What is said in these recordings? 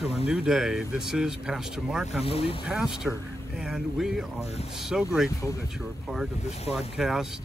to a new day. This is Pastor Mark. I'm the lead pastor, and we are so grateful that you're a part of this broadcast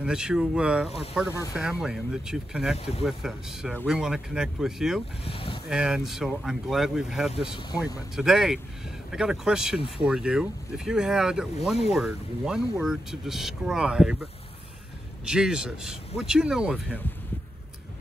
and that you uh, are part of our family and that you've connected with us. Uh, we want to connect with you, and so I'm glad we've had this appointment. Today, I got a question for you. If you had one word, one word to describe Jesus, what you know of him,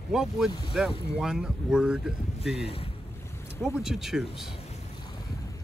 what would that one word be? What would you choose?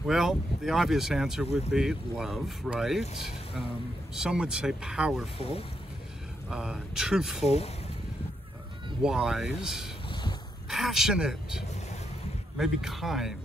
Well, the obvious answer would be love, right? Um, some would say powerful, uh, truthful, uh, wise, passionate, maybe kind.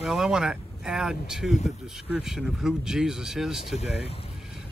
Well, I want to add to the description of who Jesus is today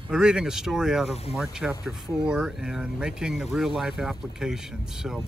by reading a story out of Mark chapter 4 and making a real life application. So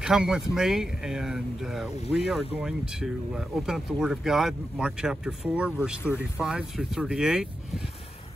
come with me and uh, we are going to uh, open up the Word of God, Mark chapter 4, verse 35 through 38.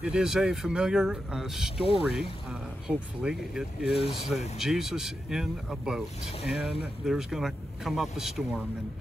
It is a familiar uh, story, uh, hopefully. It is uh, Jesus in a boat and there's going to come up a storm. and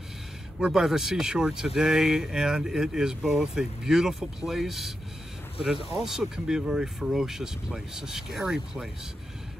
We're by the seashore today and it is both a beautiful place but it also can be a very ferocious place, a scary place.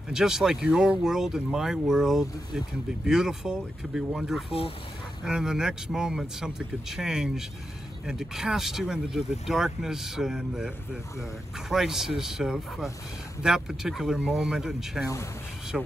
And just like your world and my world, it can be beautiful, it could be wonderful, and in the next moment something could change and to cast you into the darkness and the, the, the crisis of uh, that particular moment and challenge. So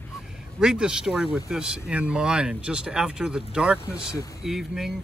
read this story with this in mind. Just after the darkness of evening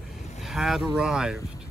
had arrived,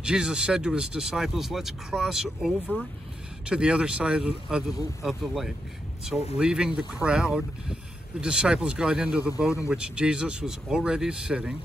Jesus said to his disciples, let's cross over to the other side of the, of the lake. So leaving the crowd, the disciples got into the boat in which Jesus was already sitting,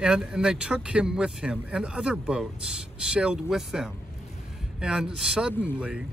and, and they took him with him, and other boats sailed with them. And suddenly,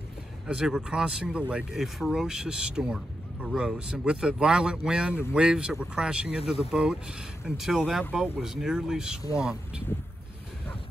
as they were crossing the lake, a ferocious storm arose, and with a violent wind and waves that were crashing into the boat until that boat was nearly swamped.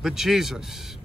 But Jesus,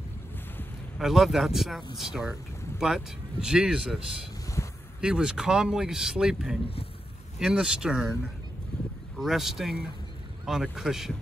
I love that sentence start. But Jesus, he was calmly sleeping in the stern, resting on a cushion.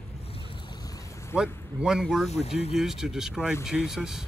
What one word would you use to describe Jesus?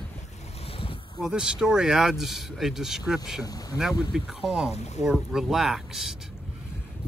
Well, this story adds a description, and that would be calm or relaxed.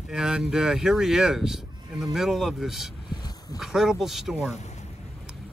And uh, here he is in the middle of this incredible storm.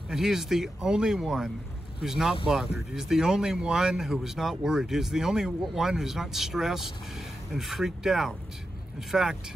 And he's the only one who's not bothered. He's the only one who is not worried. He's the only one who's not stressed and freaked out. In fact,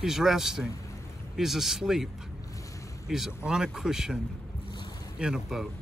he's resting. He's asleep. He's on a cushion in a boat.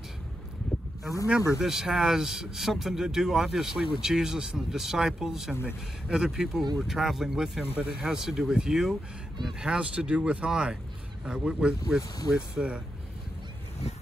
And remember, this has something to do, obviously, with Jesus and the disciples and the other people who were traveling with him, but it has to do with you, and it has to do with I, uh, with with with uh,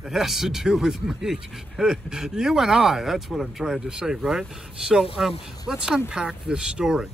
it has to do with me. you and I, that's what I'm trying to say, right? So um, let's unpack this story.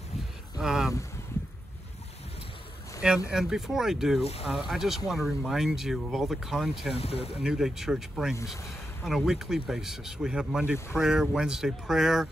Um, and, and before I do, uh, I just want to remind you of all the content that a New Day Church brings on a weekly basis. We have Monday prayer, Wednesday prayer.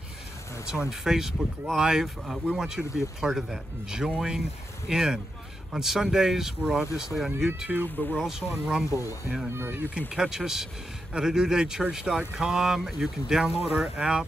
Uh, it's on Facebook Live. Uh, we want you to be a part of that. Join in. On Sundays, we're obviously on YouTube, but we're also on Rumble, and uh, you can catch us at anewdaychurch.com. You can download our app.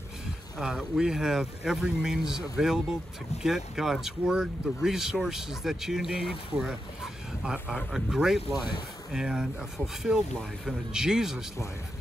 Uh, we have every means available to get God's Word, the resources that you need for a, a, a great life and a fulfilled life and a Jesus life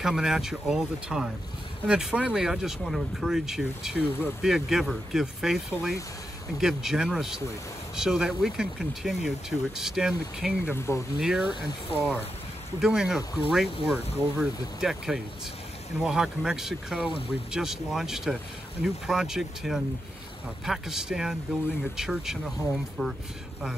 coming at you all the time. And then finally, I just want to encourage you to uh, be a giver, give faithfully and give generously so that we can continue to extend the kingdom both near and far. We're doing a great work over the decades in Oaxaca, Mexico, and we've just launched a, a new project in uh, Pakistan, building a church and a home for uh,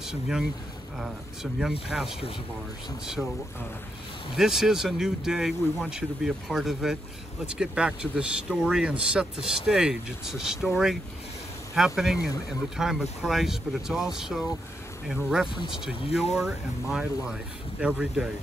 some young uh, some young pastors of ours. And so uh, this is a new day. We want you to be a part of it. Let's get back to this story and set the stage. It's a story happening in, in the time of Christ, but it's also in reference to your and my life every day.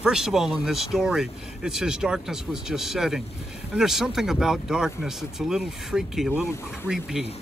First of all, in this story, it says darkness was just setting. And there's something about darkness that's a little freaky, a little creepy,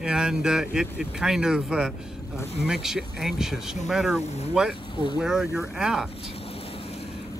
and uh, it, it kind of uh, uh, makes you anxious no matter what or where you're at.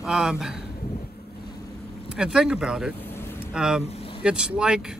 Um, and think about it. Um, it's like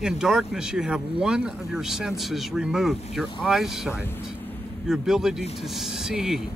in darkness you have one of your senses removed, your eyesight, your ability to see.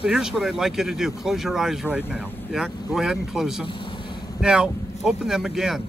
But here's what I'd like you to do. Close your eyes right now. Yeah, go ahead and close them. Now, open them again.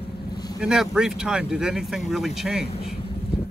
In that brief time, did anything really change?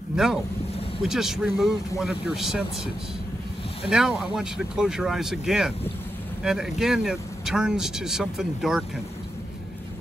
No. We just removed one of your senses. And now I want you to close your eyes again. And again, it turns to something darkened.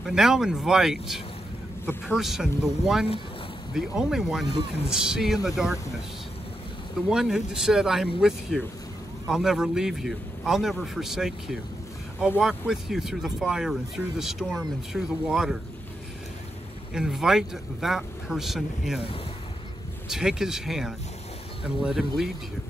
But now invite the person, the one, the only one who can see in the darkness, the one who said, I am with you. I'll never leave you. I'll never forsake you. I'll walk with you through the fire and through the storm and through the water. Invite that person in. Take his hand and let him lead you.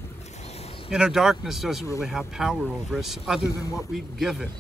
You know, darkness doesn't really have power over us other than what we give it.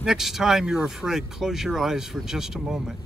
Next time you're afraid, close your eyes for just a moment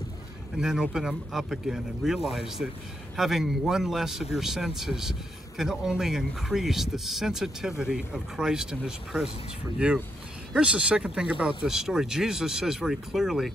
and then open them up again and realize that having one less of your senses can only increase the sensitivity of Christ and his presence for you. Here's the second thing about this story. Jesus says very clearly,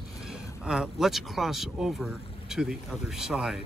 uh, let's cross over to the other side.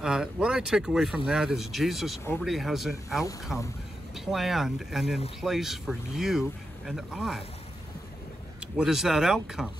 Uh, what I take away from that is Jesus already has an outcome planned and in place for you and I. What is that outcome?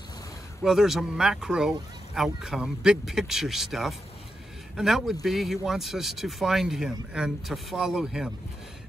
Well, there's a macro outcome, big picture stuff, and that would be he wants us to find him and to follow him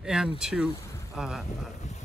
and to uh,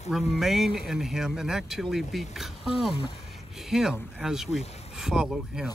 remain in him and actually become him as we follow him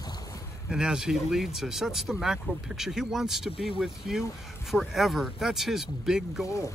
and as he leads us. That's the macro picture. He wants to be with you forever. That's his big goal.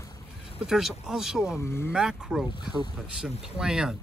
But there's also a macro purpose and plan.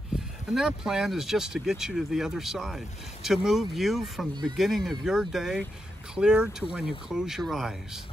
And that plan is just to get you to the other side, to move you from the beginning of your day clear to when you close your eyes.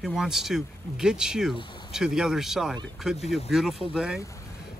He wants to get you to the other side. It could be a beautiful day,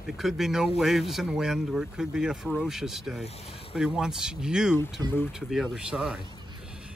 it could be no waves and wind, or it could be a ferocious day. But he wants you to move to the other side.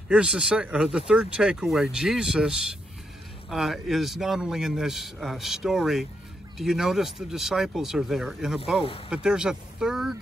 Here's the, uh, the third takeaway Jesus uh, is not only in this uh, story, do you notice the disciples are there in a boat? But there's a third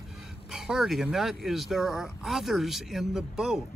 party, and that is there are others in the boat.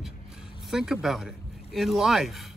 Think about it. In life,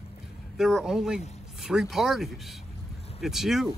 there are only three parties it's you,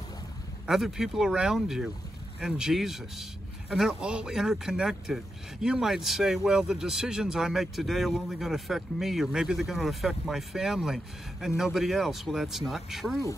other people around you, and Jesus. And they're all interconnected. You might say, well, the decisions I make today are only going to affect me, or maybe they're going to affect my family and nobody else. Well, that's not true.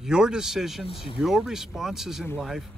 Your decisions, your responses in life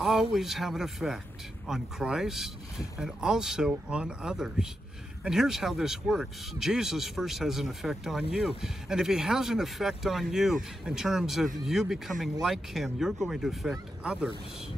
always have an effect on Christ and also on others. And here's how this works Jesus first has an effect on you. And if he has an effect on you in terms of you becoming like him, you're going to affect others,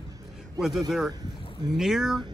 whether they're near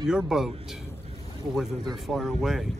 your boat or whether they're far away.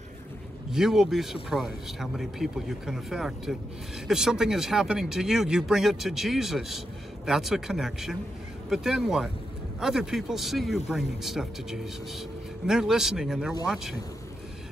You will be surprised how many people you can affect. And if something is happening to you, you bring it to Jesus. That's a connection. But then what? Other people see you bringing stuff to Jesus, and they're listening and they're watching.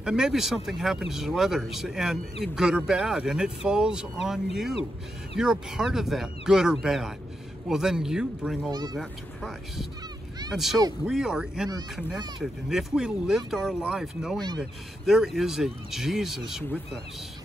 And maybe something happens to others, and good or bad, and it falls on you. You're a part of that, good or bad. Well, then you bring all of that to Christ. And so we are interconnected. And if we lived our life knowing that there is a Jesus with us,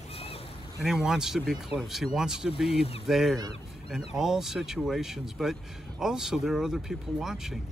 and he wants to be close, he wants to be there in all situations, but also there are other people watching.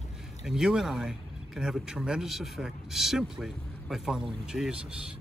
And you and I can have a tremendous effect simply by following Jesus.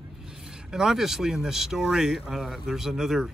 And obviously, in this story, uh, there's another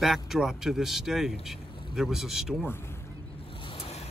backdrop to this stage. There was a storm.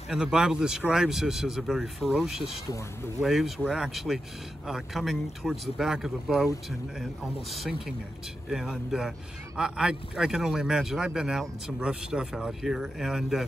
And the Bible describes this as a very ferocious storm. The waves were actually uh, coming towards the back of the boat and, and almost sinking it. And uh, I, I, can only imagine. I've been out in some rough stuff out here, and uh,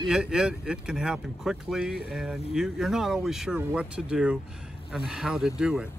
it, it, it, can happen quickly, and you, you're not always sure what to do and how to do it.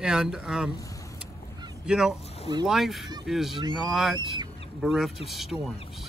And, um, you know, life is not bereft of storms.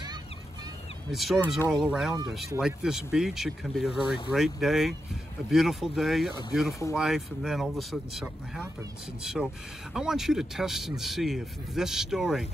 I mean, storms are all around us. Like this beach, it can be a very great day, a beautiful day, a beautiful life, and then all of a sudden something happens. And so I want you to test and see if this story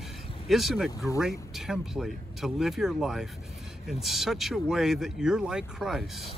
isn't a great template to live your life in such a way that you're like Christ,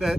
that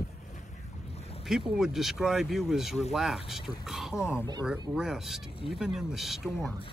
people would describe you as relaxed or calm or at rest, even in the storm.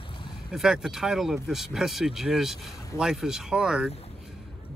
In fact, the title of this message is Life is Hard,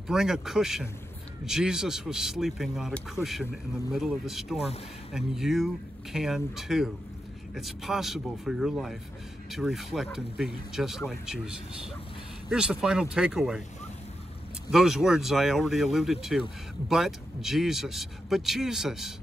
Bring a Cushion. Jesus was sleeping on a cushion in the middle of a storm, and you can too. It's possible for your life to reflect and be just like Jesus. Here's the final takeaway. Those words I already alluded to, but Jesus. But Jesus.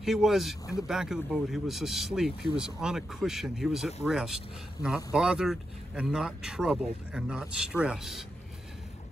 He was in the back of the boat. He was asleep. He was on a cushion. He was at rest, not bothered and not troubled and not stressed.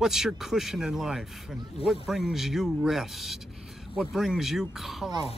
What's your cushion in life? And what brings you rest? What brings you calm?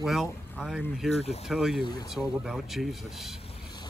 Well, I'm here to tell you it's all about Jesus.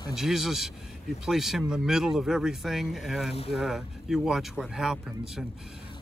And Jesus, you place him in the middle of everything and uh, you watch what happens. And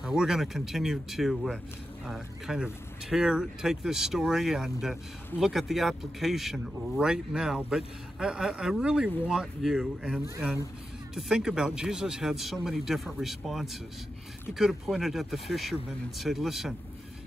uh, we're going to continue to uh, uh, kind of tear, take this story and uh, look at the application right now. But I, I really want you and, and to think about Jesus had so many different responses. He could have pointed at the fishermen and said, listen,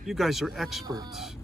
you guys are experts.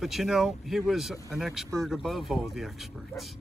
But you know, he was an expert above all the experts.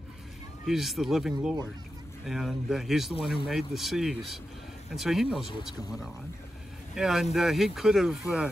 He's the living Lord, and uh, he's the one who made the seas. And so he knows what's going on. And uh, he could have uh,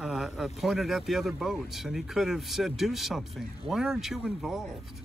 uh, uh, pointed at the other boats and he could have said, do something. Why aren't you involved?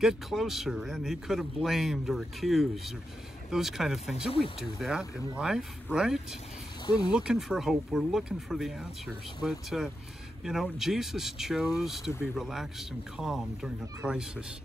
Get closer. And he could have blamed or accused or those kind of things. And we do that in life, right? We're looking for hope. We're looking for the answers. But, uh, you know, Jesus chose to be relaxed and calm during a crisis.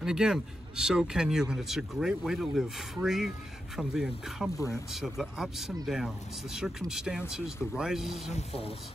And again, so can you. And it's a great way to live free from the encumbrance of the ups and downs, the circumstances, the rises and falls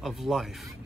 of life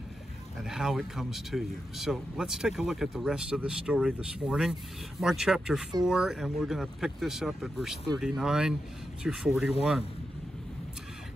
and how it comes to you. So let's take a look at the rest of the story this morning. Mark chapter 4, and we're going to pick this up at verse 39 through 41.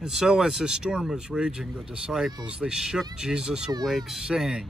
And so as the storm was raging, the disciples, they shook Jesus awake, saying,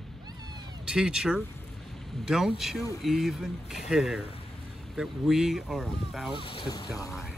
Teacher, don't you even care that we are about to die?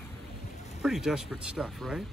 Pretty desperate stuff, right?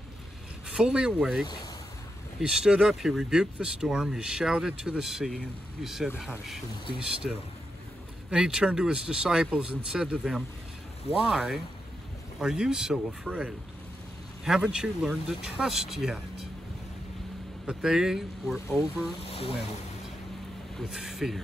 Fully awake, he stood up, he rebuked the storm, he shouted to the sea, and he said, Hush, and be still. Then he turned to his disciples and said to them, Why are you so afraid? Haven't you learned to trust yet? But they were overwhelmed with fear.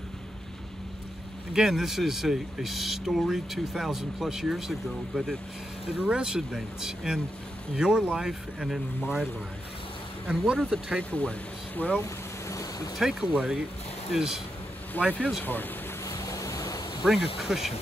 Again, this is a, a story 2,000 plus years ago, but it, it resonates in your life and in my life. And what are the takeaways? Well, the takeaway is life is hard. Bring a cushion.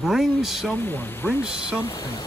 Bring someone, bring something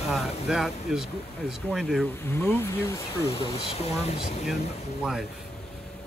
uh, that is, is going to move you through those storms in life,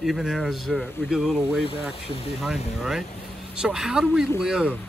even as uh, we get a little wave action behind me, right? So how do we live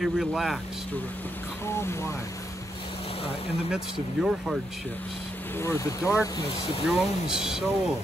a relaxed or a calm life uh, in the midst of your hardships, or the darkness of your own soul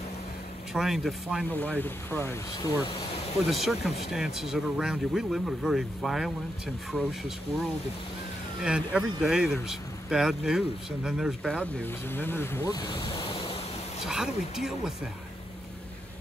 trying to find the light of Christ or or the circumstances that are around you. We live in a very violent and ferocious world and, and every day there's bad news and then there's bad news and then there's more bad news. So how do we deal with that?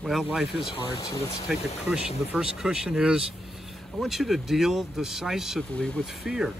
Well, life is hard, so let's take a cushion. The first cushion is I want you to deal decisively with fear.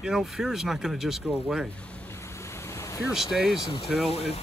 You know, fear is not going to just go away. Fear stays until it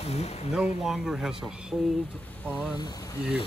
no longer has a hold on you.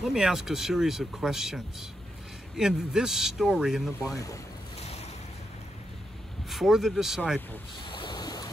Let me ask a series of questions. In this story in the Bible, for the disciples,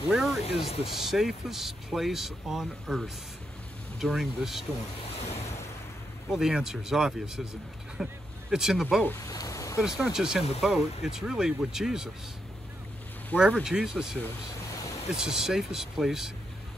where is the safest place on earth during this storm? Well, the answer is obvious, isn't it? it's in the boat. But it's not just in the boat, it's really with Jesus. Wherever Jesus is, it's the safest place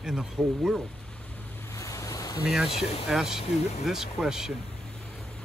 in the whole world. Let me ask you, ask you this question.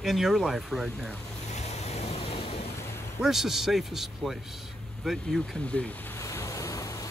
In your life right now, where's the safest place that you can be?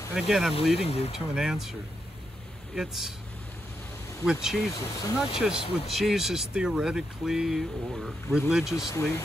And again, I'm leading you to an answer. It's with Jesus, and not just with Jesus theoretically or religiously,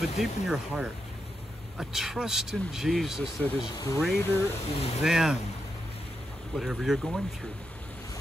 but deep in your heart a trust in Jesus that is greater than whatever you're going through,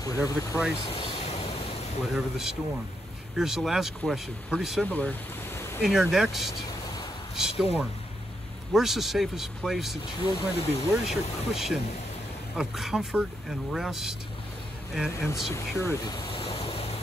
whatever the crisis, whatever the storm. Here's the last question, pretty similar. In your next storm, where's the safest place that you're going to be? Where's your cushion of comfort and rest and, and security?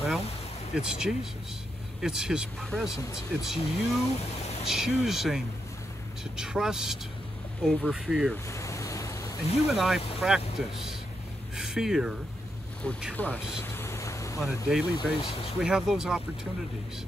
Well, it's Jesus. It's his presence. It's you choosing to trust over fear. And you and I practice fear or trust on a daily basis. We have those opportunities.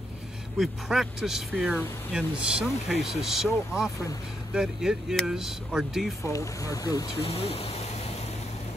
We practice fear in some cases so often that it is our default and our go-to move.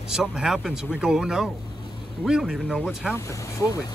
Something happens and we go, oh no. We don't even know what's happened fully.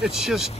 It's just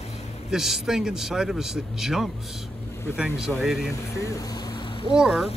this thing inside of us that jumps with anxiety and fear. Or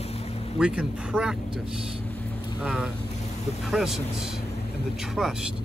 we can practice uh, the presence and the trust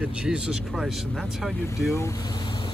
in Jesus Christ. And that's how you deal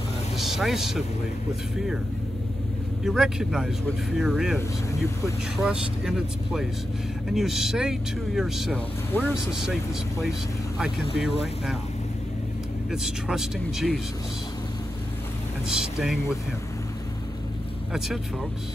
uh, decisively with fear. You recognize what fear is and you put trust in its place. And you say to yourself, where's the safest place I can be right now? It's trusting Jesus and staying with Him. That's it, folks.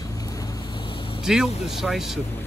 Deal decisively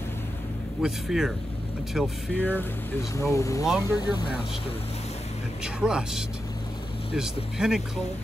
with fear until fear is no longer your master and trust is the pinnacle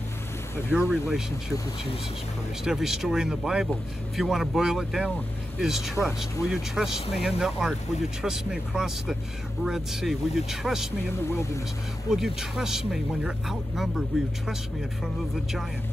of your relationship with Jesus Christ. Every story in the Bible, if you want to boil it down, is trust. Will you trust me in the ark? Will you trust me across the Red Sea? Will you trust me in the wilderness? Will you trust me when you're outnumbered? Will you trust me in front of the giant?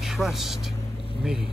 Trust me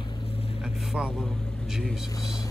and follow Jesus.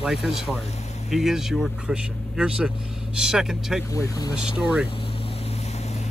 Life is hard. He is your cushion. Here's the second takeaway from this story.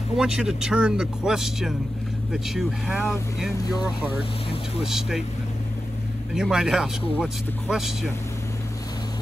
I want you to turn the question that you have in your heart into a statement. And you might ask, well, what's the question?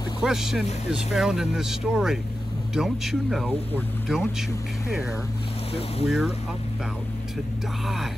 The question is found in this story. Don't you know or don't you care that we're about to die?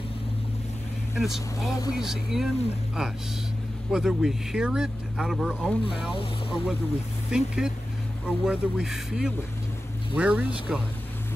And it's always in us, whether we hear it out of our own mouth or whether we think it or whether we feel it. Where is God?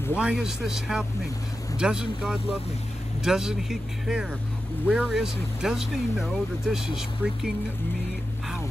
Why is this happening? Doesn't God love me? Doesn't He care? Where is He? Doesn't He know that this is freaking me out?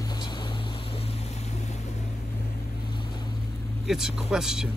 It's a question.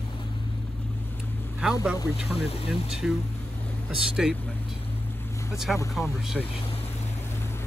How about we turn it into a statement? Let's have a conversation.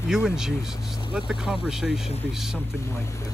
You and Jesus. Let the conversation be something like this.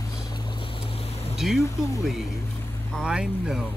Do you believe I know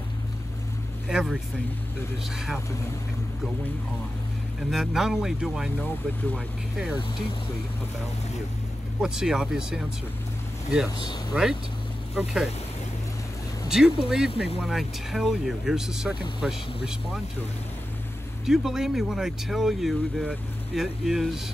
everything that is happening and going on? And that not only do I know, but do I care deeply about you? What's the obvious answer? Yes, right? Okay. Do you believe me when I tell you? Here's the second question, respond to it. Do you believe me when I tell you that it is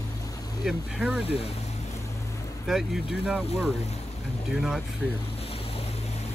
imperative that you do not worry and do not fear?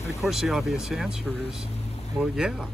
And of course, the obvious answer is, well, yeah.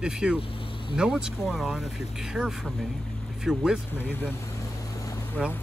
If you know what's going on, if you care for me, if you're with me, then, well,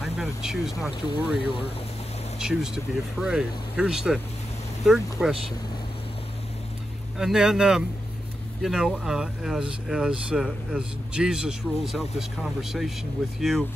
I'm going to choose not to worry or choose to be afraid. Here's the third question. And then um, you know, uh, as as uh, as Jesus rules out this conversation with you,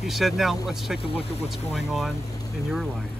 he said, "Now let's take a look at what's going on in your life."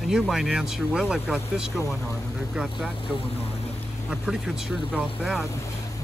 And you might answer, "Well, I've got this going on, and I've got that going on, and I'm pretty concerned about that."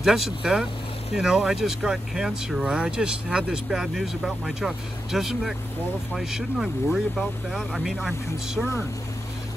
Doesn't that, you know, I just got cancer. I just had this bad news about my job. Doesn't that qualify? Shouldn't I worry about that? I mean, I'm concerned.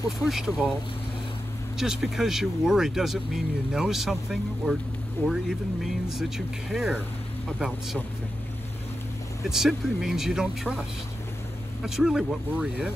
Well, first of all, just because you worry doesn't mean you know something or, or even means that you care about something. It simply means you don't trust. That's really what worry is.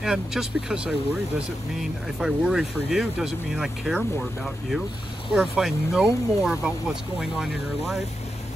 And just because I worry doesn't mean, if I worry for you, doesn't mean I care more about you. Or if I know more about what's going on in your life,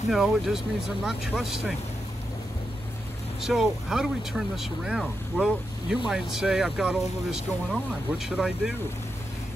no, it just means I'm not trusting. So, how do we turn this around? Well, you might say, I've got all of this going on. What should I do?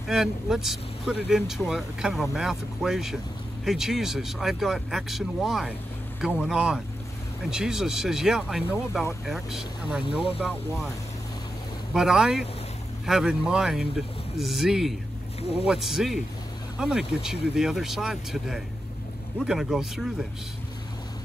And let's put it into a kind of a math equation. Hey, Jesus, I've got X and Y going on. And Jesus says, Yeah, I know about X and I know about Y. But I have in mind Z. Well, what's Z? I'm going to get you to the other side today. We're going to go through this.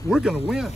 We're going to win.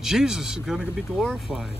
Jesus is going to be glorified.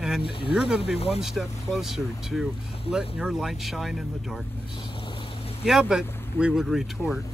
And you're going to be one step closer to letting your light shine in the darkness. Yeah, but we would retort,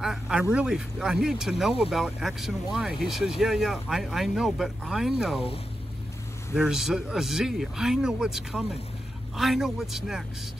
I, I really, I need to know about X and Y. He says, yeah, yeah, I, I know, but I know there's a, a Z. I know what's coming. I know what's next.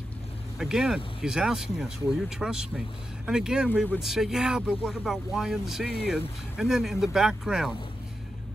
Again, he's asking us, will you trust me? And again, we would say, yeah, but what about Y and Z? And, and then in the background,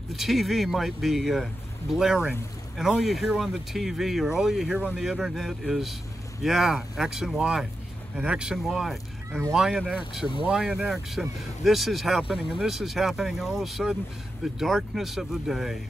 the TV might be uh, blaring, and all you hear on the TV or all you hear on the internet is, yeah, X and Y, and X and Y, and Y and X, and Y and X, and this is happening, and this is happening, and all of a sudden, the darkness of the day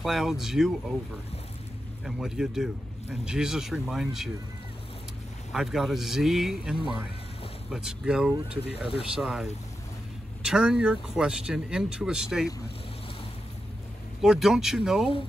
clouds you over. And what do you do? And Jesus reminds you, I've got a Z in mind. Let's go to the other side. Turn your question into a statement. Lord, don't you know?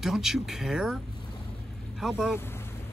Don't you care? How about,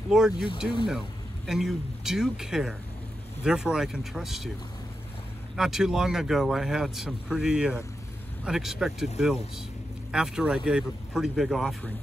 Lord, you do know and you do care. Therefore, I can trust you. Not too long ago, I had some pretty uh, unexpected bills after I gave a pretty big offering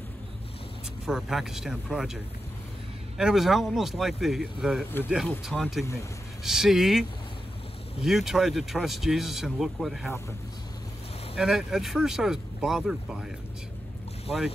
for a Pakistan project. And it was almost like the, the, the devil taunting me. See, you tried to trust Jesus and look what happens. And at, at first I was bothered by it. Like,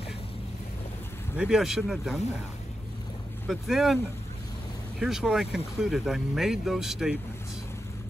maybe I shouldn't have done that. But then, here's what I concluded. I made those statements.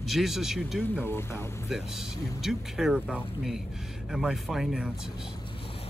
Jesus, you do know about this. You do care about me and my finances.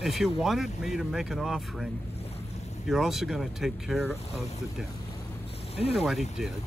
If you wanted me to make an offering, you're also going to take care of the debt. And you know what he did?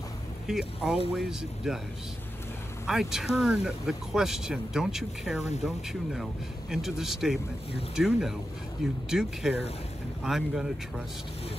He always does. I turn the question, don't you care and don't you know, into the statement, you do know, you do care, and I'm going to trust you.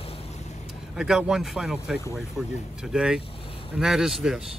I got one final takeaway for you today, and that is this.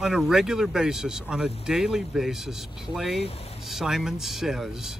On a regular basis, on a daily basis, play Simon Says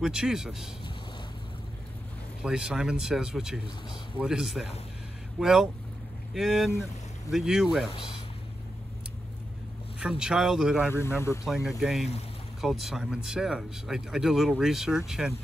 with Jesus play Simon Says with Jesus. What is that? Well, in the U.S., from childhood, I remember playing a game called Simon Says. I, I did a little research, and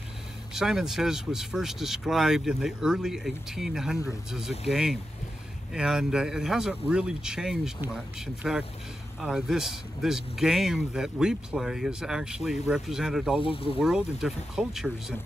Simon Says was first described in the early 1800s as a game. And uh, it hasn't really changed much. In fact, uh, this this game that we play is actually represented all over the world in different cultures and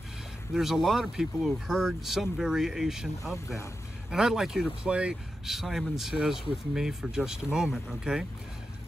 there's a lot of people who've heard some variation of that. And I'd like you to play Simon Says with me for just a moment, okay?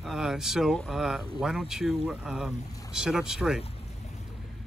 Uh, so uh, why don't you um, sit up straight?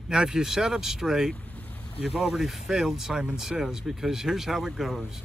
Now, if you sat up straight, you've already failed Simon Says because here's how it goes.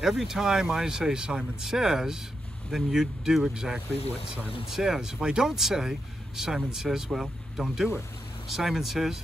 Every time I say Simon Says, then you do exactly what Simon says. If I don't say Simon Says, well, don't do it. Simon says,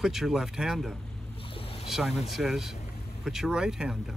put your left hand up. Simon says, put your right hand up.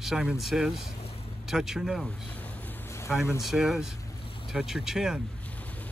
Simon says, touch your nose. Simon says, touch your chin.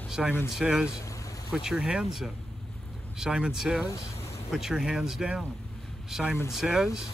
Simon says, put your hands up. Simon says, put your hands down. Simon says,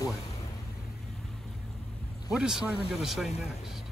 what? What is Simon going to say next?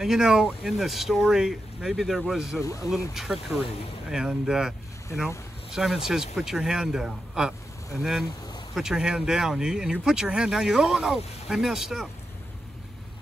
And you know, in the story, maybe there was a, a little trickery. And, uh, you know, Simon says, put your hand down, up, and then put your hand down. You, and you put your hand down, you go, oh no, I messed up.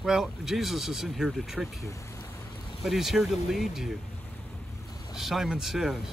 Well, Jesus isn't here to trick you, but he's here to lead you. Simon says.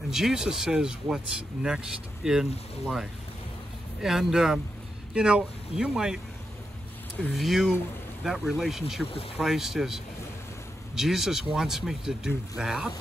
And Jesus says what's next in life. And, um, you know, you might view that relationship with Christ as Jesus wants me to do that.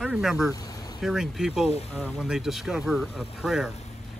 I remember hearing people uh, when they discover a prayer,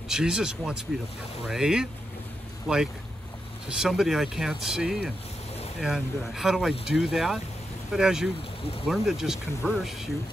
Jesus wants me to pray like to somebody I can't see, and, and uh, how do I do that? But as you learn to just converse, you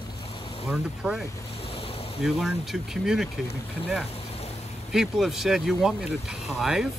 learn to pray. You learn to communicate and connect. People have said, You want me to tithe?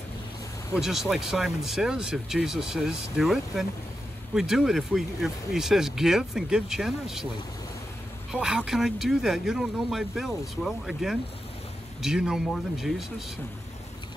Well, just like Simon says, if Jesus says do it, then we do it. If we if he says give, then give generously. How, how can I do that? You don't know my bills. Well, again, do you know more than Jesus? And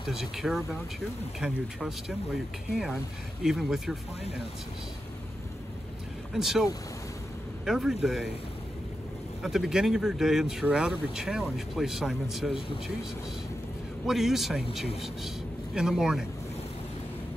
does he care about you? And can you trust him? Well, you can, even with your finances. And so every day, at the beginning of your day and throughout every challenge, play Simon Says with Jesus. What are you saying, Jesus, in the morning?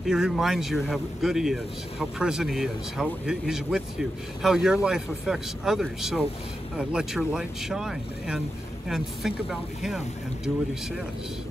He reminds you how good he is, how present he is, how he's with you, how your life affects others. So uh, let your light shine and and think about him and do what he says.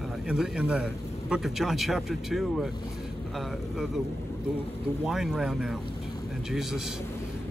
Uh, in the in the book of John, chapter two, uh, uh the, the, the wine ran out, and Jesus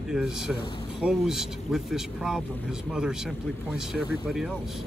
is uh, posed with this problem. His mother simply points to everybody else.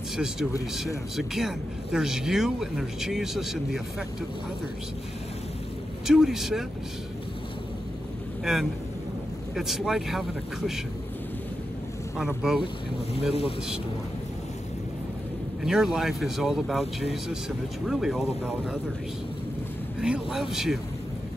It says, do what he says. Again, there's you and there's Jesus and the effect of others. Do what he says. And it's like having a cushion on a boat in the middle of a storm. And your life is all about Jesus and it's really all about others. And he loves you.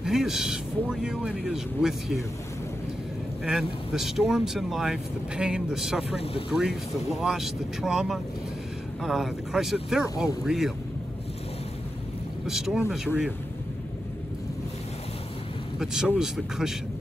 He is for you and he is with you. And the storms in life, the pain, the suffering, the grief, the loss, the trauma, uh, the crisis, they're all real. The storm is real. But so is the cushion.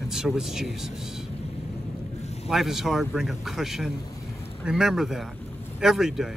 And so is Jesus. Life is hard, bring a cushion. Remember that every day.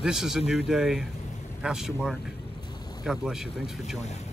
This is a new day. Pastor Mark, God bless you. Thanks for joining.